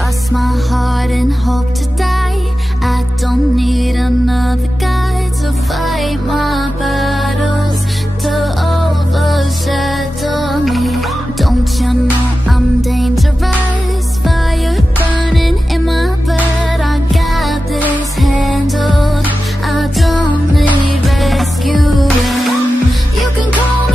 Trust my heart and hope to die. I don't need another guy to fight.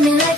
Me like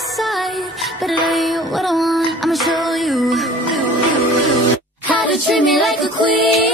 side. But it ain't what I want. I'ma show you how to treat me like a queen.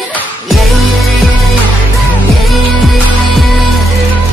Yeah, yeah, yeah, yeah, yeah, yeah, yeah. yeah.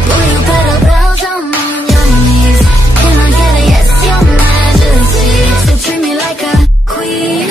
Boy, you better bow down on your knees. Can I get a yes, your majesty? So treat me like a queen.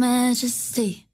Majesty.